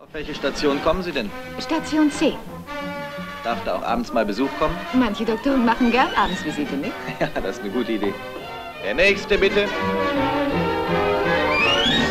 Auf welche Station kommen Sie denn? Station C. Darf da auch abends mal Besuch kommen? Manche Doktoren machen gern Abendsvisite, nicht? Ja, das ist eine gute Idee. Der nächste, bitte.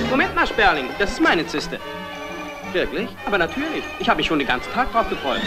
Moment mal, Sperling, das ist meine Zyste. Wirklich? Aber natürlich, ich habe mich schon den ganzen Tag drauf gefreut.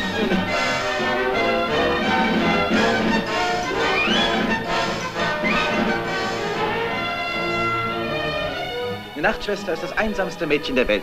Die Nachtschwester ist das einsamste Mädchen der Welt.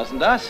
Was denn das?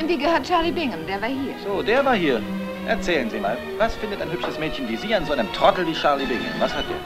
Die gehört Charlie Bingham, der war hier. So, der war hier. Erzählen Sie mal, was findet ein hübsches Mädchen wie Sie an so einem Trottel wie Charlie Bingham? Was hat der?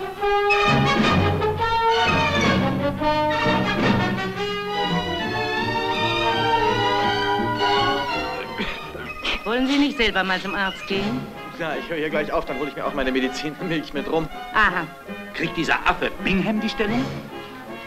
Wollen Sie nicht selber mal zum Arzt gehen? Ja, ich höre hier gleich auf, dann hole ich mir auch meine Medizinmilch mit rum. Aha. Kriegt dieser Affe Bingham die Stellung?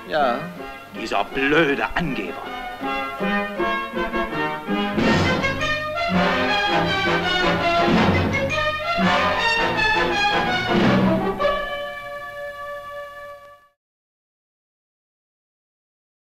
Ja, Dieser blöde Angeber. Música